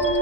thank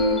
you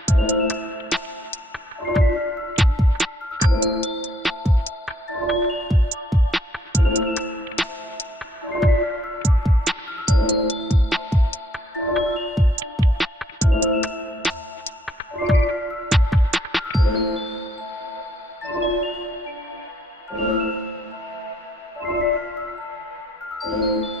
Música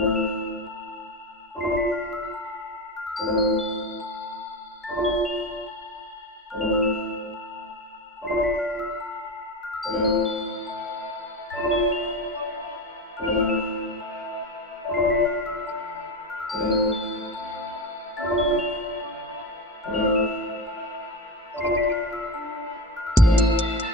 Música